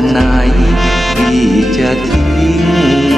ะไหนพี่จะทิ้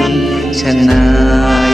งชะนาย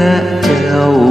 นะเจ้า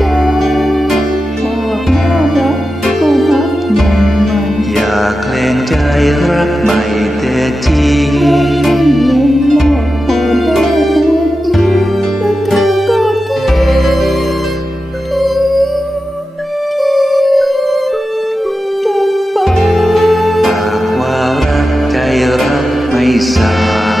สาง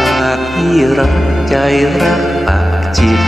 ปากที่รักใจรักปากจิต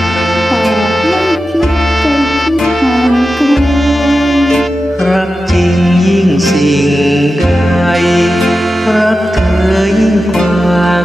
รักจริงยิ่งสิ่งใด รักเธอยิ่งกว่า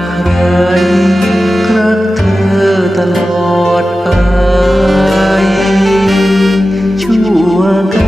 ใคร รักเธอตลอดไปชั่วกัน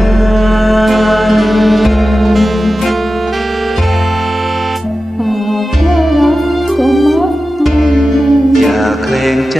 งใจ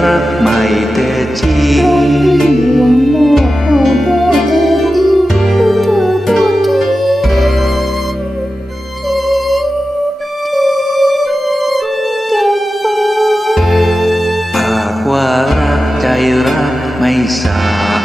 รักใหม่แต่จริงปากว่ารักใจรักไม่สาง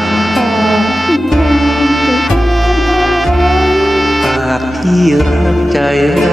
ปากที่รักใจรัก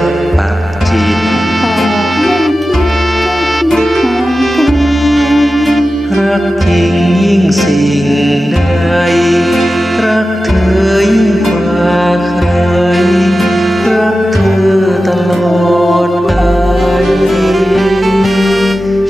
รักจริงยิ่งสิ่งใด รักเธอยิ่งกว่าใคร รักเธอตลอดไป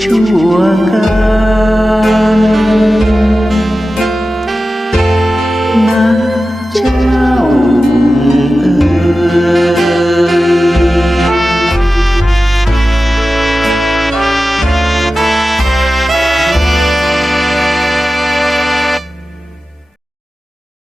ชั่วการ